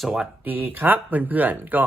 สวัสดีครับเพื่อนๆก็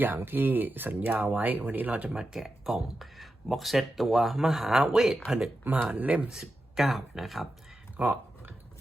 อย่างที่สัญญาไว้วันนี้เราจะมาแกะกล่องบ็อกเซตตัวมหาเวทผนึกมารเล่ม 19 นะครับ ก็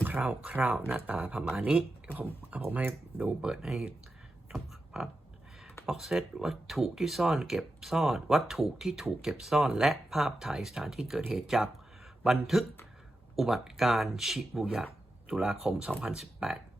คร่าวๆหน้าตาประมาณนี้ ผมผมให้ดูเปิดให้ครับบ็อกเซตวัตถุที่ซ่อนเก็บซ่อน วัตถุที่ถูกเก็บซ่อน และภาพถ่ายสถานที่เกิดเหตุจากบันทึกอุบัติการณ์ชิบุยะตุลาคม 2018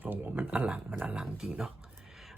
โอ้โหมันอลัง มันอลังจริงเนาะ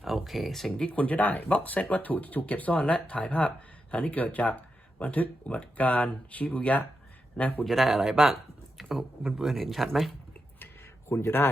โอเค สิ่งที่คุณจะได้บ็อกเซตวัตถุที่ถูกเก็บซ่อนและถ่ายภาพสถานที่เกิดจากบันทึกอุบัติการชิบุยะนะ คุณจะได้อะไรบ้างโอ้เพื่อนๆเห็นชัดไหม คุณจะได้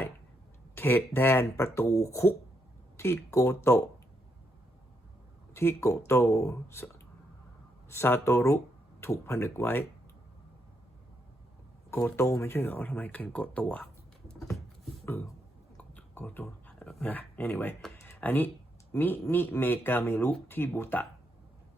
เขตแดนประตูคุกที่โกโตะ ที่โกโตซซาโตรุถูกผนึกไว้ โกโตไม่ใช่เหรอทำไมเขียนโกโตะเออ โกโตนะ anyway อันนี้มินิเมกาเมรุที่บูตะ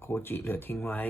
โคจิเหลือทิ้งไว้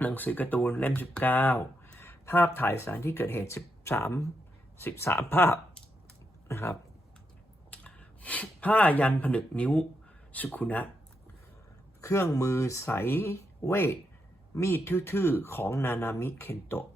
หนังสือการ์ตูนเล่ม 19 ภาพถ่ายสานที่เกิดเหตุ 13 13 ภาพนะครับ ผ้ายันผนึกนิ้วสุคุนะ เครื่องมือใสเวทมีดทื่อๆ ของนานามิเคนโตะ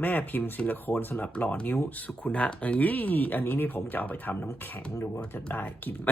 แม่พิมพ์ซิลิโคนสำหรับหล่อนิ้วสุคุนะเอ้ยอันนี้นี่ผมจะเอาไปทำน้ำแข็งดูว่าจะได้กินไหม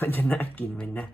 มันจะน่ากินไหมนะ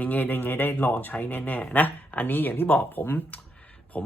ยังไงยังไงได้ลองใช้แน่ๆนะ อันนี้อย่างที่บอกผม ผม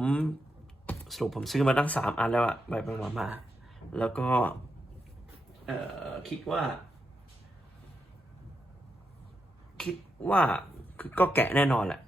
สรุปผมซื้อมาตั้งสามอันแล้วอะไปไปมามา แล้วก็ เอ่อคิดว่า คิดว่าคือก็แกะแน่นอนแหละ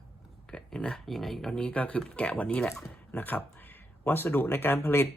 แกะนะยังไงตอนนี้ก็คือแกะวันนี้แหละนะครับ วัสดุในการผลิต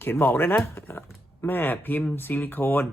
เขียนบอกด้วยนะ แม่พิมพ์ซิลิโคน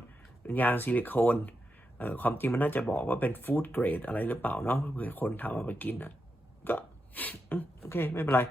ยางซิลิโคนความจริงมันน่าจะบอกว่าเป็นฟู้ดเกรดอะไรหรือเปล่าเนาะเผื่อคนทำเอาไปกินอะก็โอเคไม่เป็นไร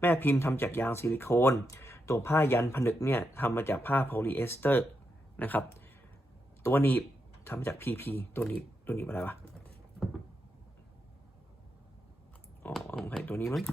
แม่พิมพ์ทำจากยางซิลิโคน ตัวผ้ายันผนึกเนี่ยทำมาจากผ้าโพลีเอสเตอร์นะครับ ตัวหนีบทำมาจาก PP ตัวหนีบตัวหนีบอะไรวะอ๋อโอเคตัวนี้มั้ง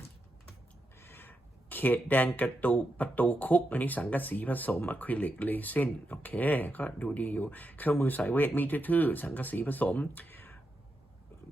ขตแดนกระตูประตูคุก อันนี้สังกะสีผสมอะคริลิกเรซินโอเค ก็ดูดีอยู่ เครื่องมือสายเวทมีทื่อๆ สังกะสีผสม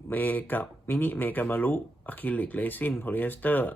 เมกะมินิเมกามารุอะคริลิกเรซินโพลีเอสเตอร์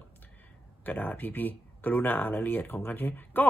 กระดาษพีพีกรุณาอารายละเอียดของการใช้ก็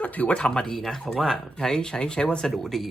ก็ถือว่าทำมาดีนะ เพราะว่าใช้ใช้ใช้วัสดุดี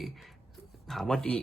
ถามว่าดี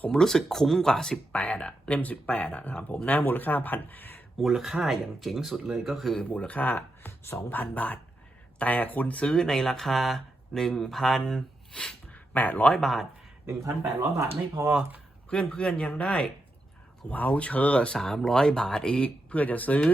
ผมรู้สึกคุ้มกว่า 18อะเล่ม 18อะถามผมหน้ามูลค่าพัน มูลค่าอย่างเจ๋งสุดเลยก็คือมูลค่า 2,000 บาท แต่คุณซื้อในราคา 1,800 บาท 1,800 บาทไม่พอเพื่อนๆยังได้วาวเชอร์300 บาทอีก เพื่อจะซื้อ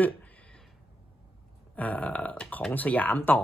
อของสยามต่อ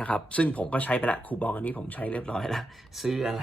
นะครับ ซึ่งผมก็ใช้ไปละคูปองอันนี้ผมใช้เรียบร้อยแล้ว ซื้ออะไร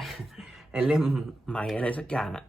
ไอเล่มใหม่อะไรสักอย่างอะ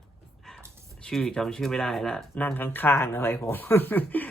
ชื่อจำชื่อไม่ได้แล้ว นั่งข้างๆอะไรผม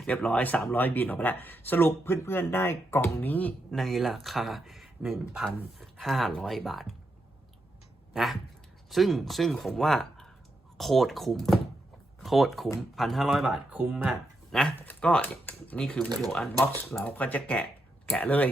เรียบร้อย 300 บินออกไปแล้วสรุปเพื่อนๆได้กล่องนี้ในราคา 1,500 บาทนะซึ่งซึ่งผมว่าโคตรคุ้มโคตรคุ้ม 1,500 บาทคุ้มมากนะ ก็นี่คือวิดีโออันบ็อกซ์เราก็จะแกะแกะเลย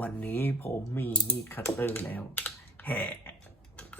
วันนี้ผมมีมีดคัตเตอร์แล้วแห่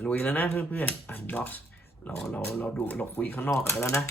ลุยแล้วนะเพื่อนๆอันบ็อกซ์ เราเราเราดูเราคุยข้างนอกกันไปแล้วนะ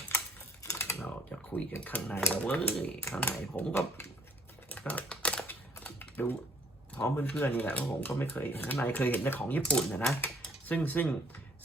เราจะคุยกันข้างในแล้วเว้ยข้างในผมก็ก็ดูพร้อมเพื่อนๆนี่แหละเพราะผมก็ไม่เคยเห็นข้างในเคยเห็นแต่ของญี่ปุ่นนะนะซึ่งซึ่ง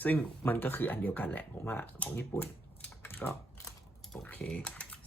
ซึ่งมันก็คืออันเดียวกันแหละผมว่าของญี่ปุ่น ก็โอเค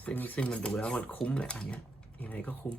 ซึ่งซึ่งมันดูแล้วมันคุ้มแหละอันเนี้ยยังไงก็คุ้ม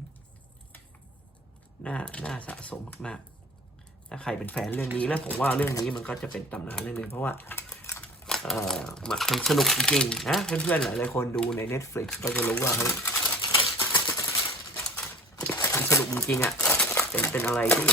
น่าน่าสะสมมากๆถ้าใครเป็นแฟนเรื่องนี้แล้วผมว่าเรื่องนี้มันก็จะเป็นตำนานเรื่องหนึงเพราะว่า มันมันสนุกจริงๆนะเพื่อนๆหลายๆคนดูใน Netflix ก็จะรู้ว่าเฮ้ยมันสนุกจริงๆอะเป็นเป็นอะไรที่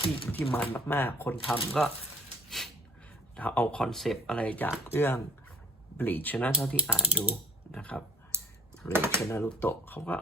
ที่ที่มันมากๆ คนทำก็เอาคอนเซปต์อะไรจากเรื่อง Bleach นะเท่าที่อ่านดูนะครับ Bleach นารุโตะเขาก็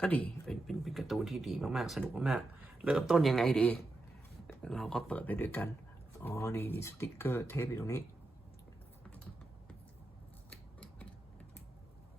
ก็ดีเป็นเป็นเป็นการ์ตูนที่ดีมากๆ สนุกมากๆ เริ่มต้นยังไงดี เราก็เปิดไปด้วยกัน อ๋อ นี่มีสติกเกอร์เทปอยู่ตรงนี้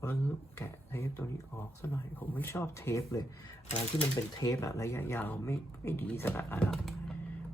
ปึ๊บแกะเทปตัวนี้ออกซะหน่อยผมไม่ชอบเทปเลยอะไรที่มันเป็นเทปอะระยะยาวไม่ไม่ดีสักอะ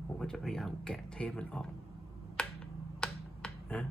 ผมก็จะพยายามแกะเทปมันออกนะ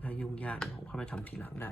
ถ้ายุ่งยากผมเข้าไปทำทีหลังได้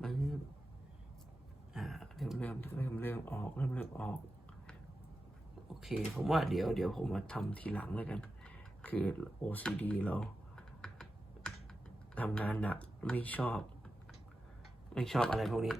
ปึ๊บอ่าเริ่มเริ่มเริ่มเริ่มออกเริ่มเริ่มออกโอเคผมว่าเดี๋ยวเดี๋ยวผมมาทำทีหลังแล้วกัน คือ OCD เรา ทำงานหนักไม่ชอบ ไม่ชอบอะไรพวกนี้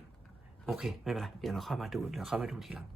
โอเค ไม่เป็นไร เดี๋ยวเราเข้ามาดูเดี๋ยวเข้ามาดูทีหลัง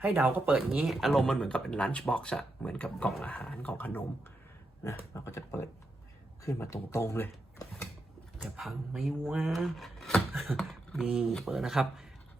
ให้เดาก็เปิดอย่างนี้ อารมณ์มันเหมือนกับเป็นลันช์บ็อกซ์อะเหมือนกับกล่องอาหารกล่องขนมนะเราก็จะเปิดขึ้นมาตรงๆเลย จะพังไหมวะนี่เปิดนะครับ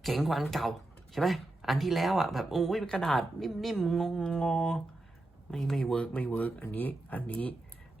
เจ๋งกว่าอันเก่าใช่ไหมอันที่แล้วอะแบบโอ้ยเป็นกระดาษนิ่มๆงงอๆไม่ไม่เวิร์กไม่เวิร์กอันนี้ อันนี้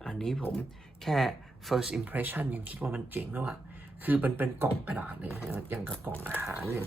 อันนี้ผม แค่ first impression ยังคิดว่ามันเจ๋งแล้วอะคือมันเป็นกล่องกระดาษเลยอย่างกับกล่องอาหารเลย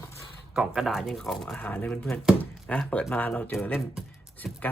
กล่องกระดาษยังกล่องอาหารเลยเพื่อนๆนะ เปิดมาเราเจอเล่ม 19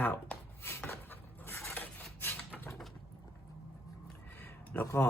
แล้วก็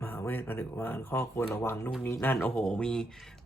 มหาเวทประดึกวาข้อควรระวังนู่นนี่นั่น โอ้โห มี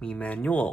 มีแมนนวล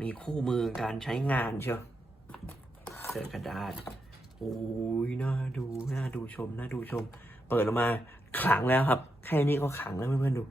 มีคู่มือการใช้งานเชียวเจอกระดาษ โอ้ยน่าดู น่าดูชม น่าดูชม เปิดออกมาขลังแล้วครับ แค่นี้ก็ขลังแล้วเพื่อนๆดู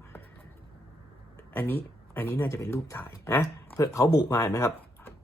อันนี้อันนี้น่าจะเป็นรูปถ่ายนะเพื่อเขาบุมาเห็นไหมครับ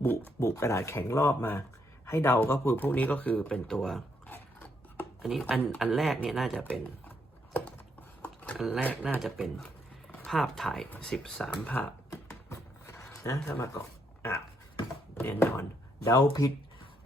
บุบุกระดาษแข็งรอบมา ให้เดาก็คือพวกนี้ก็คือเป็นตัว อันนี้อันอันแรกเนี่ยน่าจะเป็น อันแรกน่าจะเป็นภาพถ่าย 13 ภาพ นะถ้ามาก่อนอะแน่นอน เดาผิด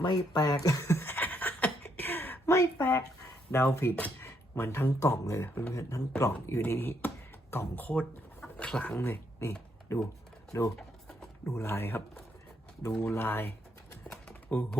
ไม่แปลก ไม่แปลก เดาผิด มันทั้งกล่องเลยเพื่อนๆทั้งกล่องอยู่ในนี้ กล่องโคตรขลังเลยนี่ดูดูดูลายครับ ดูลายโอ้โห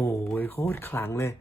โคตรขลังเลย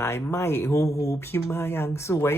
ลายไหมโอ้โหพิมพ์มาอย่างสวย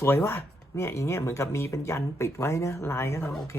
สวยว่ะเนี่ยอย่างเงี้ยเหมือนกับมีเป็นยันปิดไว้นะลายก็ทำโอเค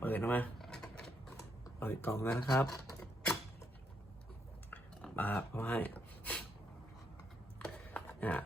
เปิดออกมาเปิดกล่องแล้วนะครับบาบเขาให้อะ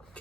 โอเค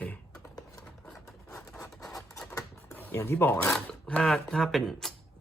อย่างที่บอกอะถ้าถ้าเป็น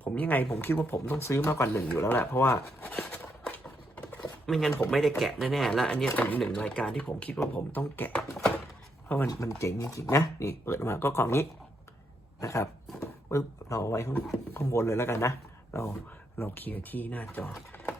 ผมยังไง ผมคิดว่าผมต้องซื้อมากกว่าหนึ่งอยู่แล้วแหละเพราะว่า ไม่งั้นผมไม่ได้แกะแน่ๆแล้ว อันนี้เป็นหนึ่งรายการที่ผมคิดว่าผมต้องแกะ เพราะมันมันเจ๋งจริงๆนะนี่เปิดออกมาก็กล่องนี้นะครับปึ๊บเราเอาไว้ข้างข้างบนเลยแล้วกันนะเราเราเคลียร์ที่หน้าจอ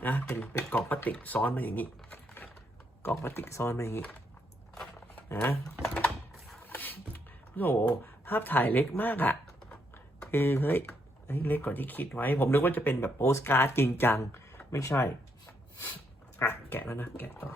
นะเป็นเป็นกล่องพลาสติกซ้อนมาอย่างนี้กล่องพลาสติกซ้อนมาอย่างนี้นะโอ้โหภาพถ่ายเล็กมากอะ่ะ คือเฮ้ยเล็กกว่าที่คิดไว้ ผมนึกว่าจะเป็นแบบโปสการ์ดจริงจัง ไม่ใช่ อะ แกะแล้วนะ แกะต่อ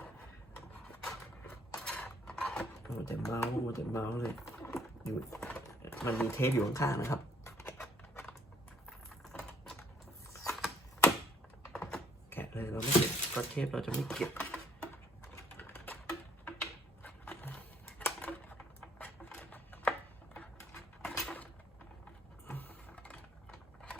โอ้แต่เมาส์โอ้แต่เมาส์เลยอยู่มันมีเทปอยู่ข้างๆนะครับ แกะเลยเราไม่เก็บก็เทปเราจะไม่เก็บ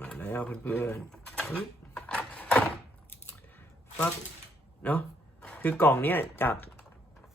มาแล้วเพื่อนๆเนาะคือกล่องเนี้ยจาก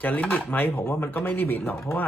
จะลิมิตไหมผมว่ามันก็ไม่ลิมิตหรอกเพราะว่า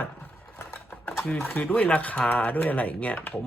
คือคือด้วยราคาด้วยอะไรเงี้ยผม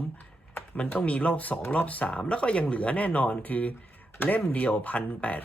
มันต้องมีรอบสองรอบสามแล้วก็ยังเหลือแน่นอนคือ เล่มเดียวพันแปด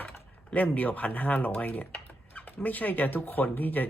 เล่มเดียวพันห้าร้อยเนี่ย ไม่ใช่จะทุกคนที่จะ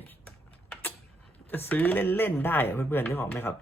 จะซื้อเล่นๆได้เพื่อนๆนึกออกไหมครับ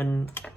มัน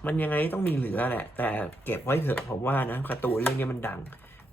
มันยังไงต้องมีเหลือแหละ แต่เก็บไว้เถอะผมว่านะการ์ตูนเรื่องนี้มันดัง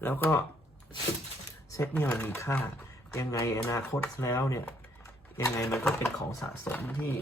แล้วก็เซตเนี่ยมันมีค่า ยังไงอนาคตแล้วเนี่ย ยังไงมันก็เป็นของสะสมที่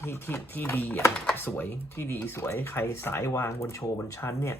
ที่ที่ที่ดีอะสวยที่ดีสวยใครสายวางบนโชว์บนชั้นเนี่ย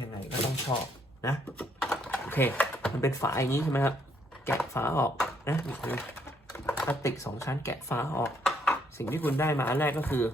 ยังไงก็ต้องชอบนะ โอเค มันเป็นฝาอย่างนี้ใช่ไหมครับ แกะฝาออกนะนี่พลาสติกสองชั้นแกะฝาออก สิ่งที่คุณได้มาอันแรกก็คือ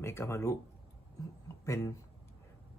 เมกามารุเป็น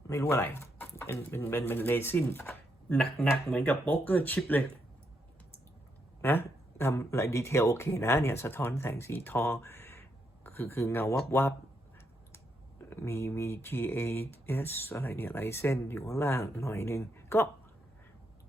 ไม่รู้อะไร เป็นเป็นเป็นเป็นเรซินหนักหนักเหมือนกับโป๊กเกอร์ชิปเลย นะทำหลายดีเทลโอเคนะเนี่ย สะท้อนแสงสีทอง คือคือเงาวับวับมีมี GAS อะไรเนี่ยลายเส้นอยู่ข้างล่างหน่อยนึง ก็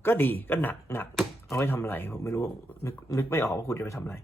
ก็ดีก็หนักหนักเอาไว้ทำอะไร ผมไม่รู้ นึกนึกไม่ออกว่าคุณจะไปทำอะไร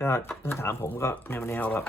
ก็ถ้าถามผมก็แนวแนวแบบ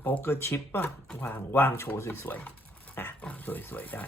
โป๊กเกอร์ชิปป่ะวางว่างโชว์สวยๆอะสวยๆได้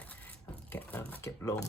แกะแล้วเก็บลง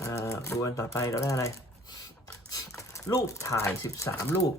อ่าดูอันต่อไปเราได้อะไร รูปถ่าย 13 รูป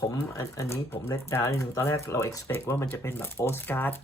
ผมอันอันนี้ผมเล็ดดาวนิดนึงตอนแรกเรา expect ว่ามันจะเป็นแบบโปสการ์ด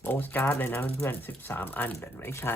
โปสการ์ดเลยนะเพื่อนๆ13 อันแต่ไม่ใช่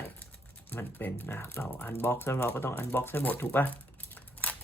มันเป็นนะเราอันบ็อกซ์แล้วเราก็ต้องอันบ็อกซ์ให้หมดถูกปะ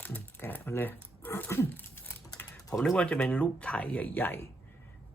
อืมแกะมันเลย ผมนึกว่าจะเป็นรูปถ่ายใหญ่ ๆ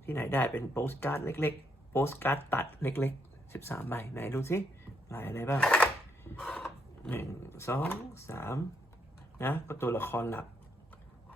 ที่ไหนได้เป็นโปสการ์ดเล็กๆ โปสการ์ดตัดเล็กๆ 13ใบไหนดูสิลายอะไรบ้างหนึ่งสองสามนะก็ตัวละครหลัก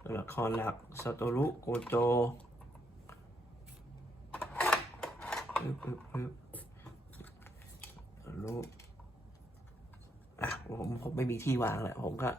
ตัวละครหลักซาโตรุโกโจรูปอะผมผมไม่มีที่วางแหละผมก็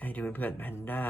ให้ดูเพื่อนๆแพนด้า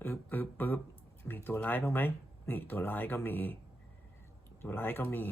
ปึ๊บปึ๊บปึ๊บมีตัวร้ายบ้างไหม นี่ตัวร้ายก็มี ตัวร้ายก็มี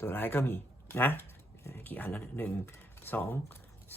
ตัวร้ายก็มีนะกี่อันแล้วหนึ่งสอง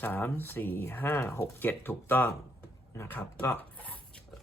สามสี่ห้าหกเจ็ดถูกต้องนะครับ ก็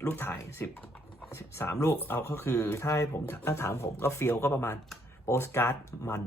ลูกถ่ายสิบสิบสามลูกเอาก็คือถ้าให้ผมถ้าถามผมก็เฟีลก็ประมาณโปสการ์ดมัน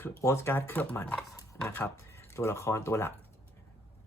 คือโปสการ์ดเคลือบมันนะครับ ตัวละครตัวหลัก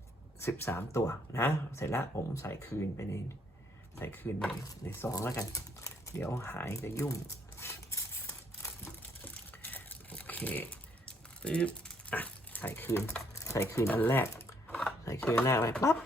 13ตัวนะ เสร็จแล้วผมใส่คืนไปในใส่คืนในในซองแล้วกัน เดี๋ยวหายจะยุ่ง โอเคปึ๊บอะใส่คืน ใส่คืนอันแรก ใส่คืนแรกไปปั๊บ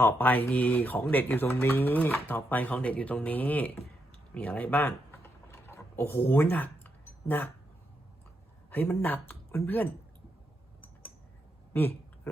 ต่อไปมีของเด็ดอยู่ตรงนี้ ต่อไปของเด็ดอยู่ตรงนี้ มีอะไรบ้าง โอ้โห หนัก หนัก เฮ้ย มันหนักเพื่อนๆ นี่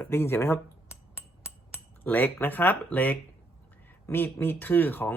ได้ยินเสียงไหมครับ เล็กนะครับ เล็ก มีดมีดทื่อของ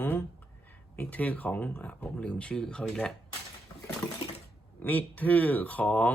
มีดทื่อของอผมลืมชื่อเขาอีกแล้วมีดทื่อของ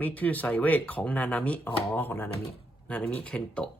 มีดทื่อไซเวทของนานามิอ๋อของนานามินานามิเคนโตะ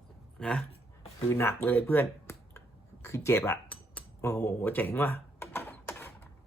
นะคือหนักเลยเพื่อน คือเจ็บอะโอ้โหเจ๋งว่ะ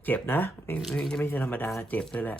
เจ็บนะไม่ไม่ไม่ใช่ธรรมดาเจ็บเลยแหละ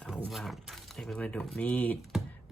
เอามาให้เพื่อนๆดูมีด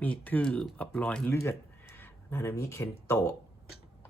มีดทื่อแบบรอยเลือดนานามิเคนโตะ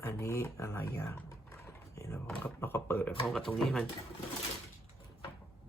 อันนี้อะไรอะเนี่ยเราก็เราก็เปิดไปพร้อมกับตรงนี้มัน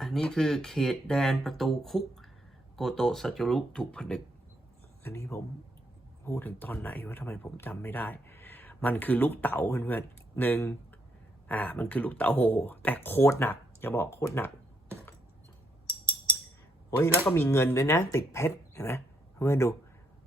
อันนี้คือเขตแดนประตูคุก โกโตสัจรุถูกผนึก อันนี้ผมพูดถึงตอนไหนว่าทำไมผมจำไม่ได้ มันคือลูกเต๋าเพื่อนๆหนึ่งอ่า มันคือลูกเต๋าโห แต่โคตรหนักจะบอกโคตรหนักโอ้ยแล้วก็มีเงินด้วยนะ ติดเพชรเห็นไหมเพื่อนดู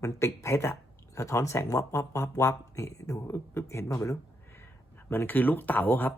มันติดเพชรอะสะท้อนแสงวับวับวับวับนี่ดูเห็นป่ะไม่รู้ มันคือลูกเต๋าครับ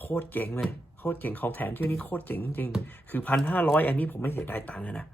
โคตรเจ๋งเลยโคตรเจ๋งของแถมเที่ยวนี่โคตรเจ๋งจริงๆคือพันห้าร้อยอันนี้ผมไม่เสียดายตังค์เลยนะ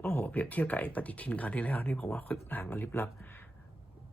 โอ้โหเปรียบเทียบกับไอ้ปฏิทินครั้งที่แล้วนี่ผมว่าคือห่างกันลิบลับ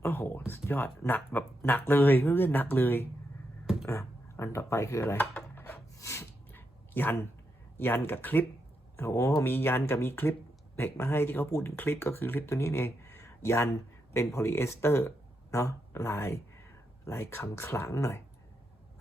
โอ้โหสุดยอดหนักแบบหนักเลยเพื่อนๆหนักเลยอะอันต่อไปคืออะไร ยัน ยันกับคลิปโอ้มียันกับมีคลิปเด็กมาให้ที่เขาพูดถึงคลิปก็คือคลิปตัวนี้เอง ยันเป็นโพลีเอสเตอร์เนาะลาย ลายขังขลังหน่อย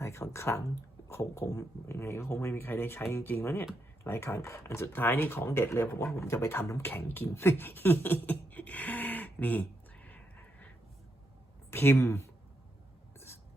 ลายขังขลังคงคงยังไงก็คงไม่มีใครได้ใช้จริงๆแล้วเนี่ยลายขลังอันสุดท้ายนี่ของเด็ดเลยผมว่าผมจะไปทำน้ำแข็งกิน นี่ พิมพ์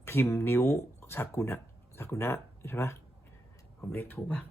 พิมพ์นิ้วซากุนะซากุนะใช่ปะผมเรียกถูกปะ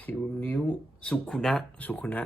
พิมพ์นิ้วสุคุนะสุคุนะ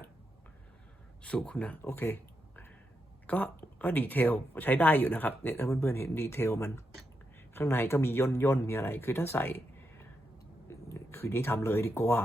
สุคุนะโอเค ก็ก็ดีเทลใช้ได้อยู่นะครับเนี่ยถ้าเพื่อนๆเห็นดีเทลมันข้างในก็มีย่นย่นๆมีอะไร คือถ้าใส่ คืนนี้ทำเลยดีกว่า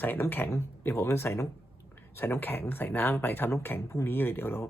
ใส่น้ำแข็ง เดี๋ยวผมจะใส่น้ำใส่น้ำแข็งใส่น้ำไปทำน้ำแข็งพรุ่งนี้เลยเดี๋ยวเรา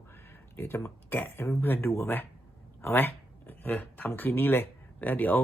เดี๋ยวจะมาแกะให้เพื่อนๆดูเอาไหมเอาไหมเออทำคืนนี้เลย แล้วเดี๋ยว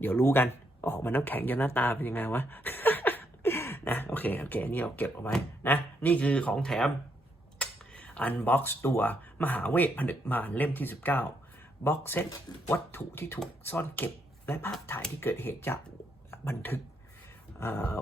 เดี๋ยวรู้กัน ออกมาน้ำแข็งจะหน้าตาเป็นยังไงวะนะโอเคโอเคนี่เราเก็บเอาไว้นะนี่คือของแถม อันบ็อกซ์ตัวมหาเวทผนึกมารเล่มที่ 19บ็อกเซตวัตถุที่ถูกซ่อนเก็บ และภาพถ่ายที่เกิดเหตุจากบันทึก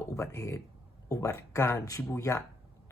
อุบัติเหตุ อุบัติการชิบูยะ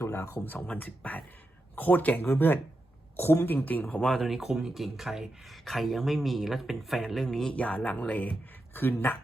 ตุลาคม 2018 โคตรเจ๋งเพื่อนๆคุ้มจริงๆ ผมว่าตัวนี้คุ้มจริงๆ ใคร ใครยังไม่มีและเป็นแฟนเรื่องนี้อย่าลังเล คือหนัก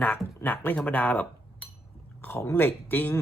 หนัก หนักไม่ธรรมดาแบบ ของเหล็กจริง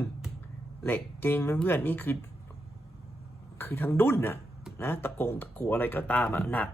เหล็กจริงเพื่อนๆนี่คือ คือทั้งดุ้นน่ะนะตะโกงตะกัวอะไรก็ตามอะหนัก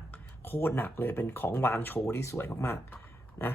โคตรหนักเลยเป็นของวางโชว์ที่สวยมากๆนะ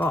ก็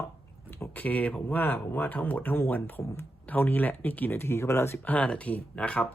โอเคผมว่าผมว่าทั้งหมดทั้งมวลผมเท่านี้แหละ นี่กี่นาทีก็ไปแล้ว 15 นาทีนะครับ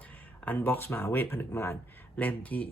อันบ็อกซ์มาเวทผนึกมารเล่มที่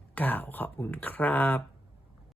19 ขอบคุณครับ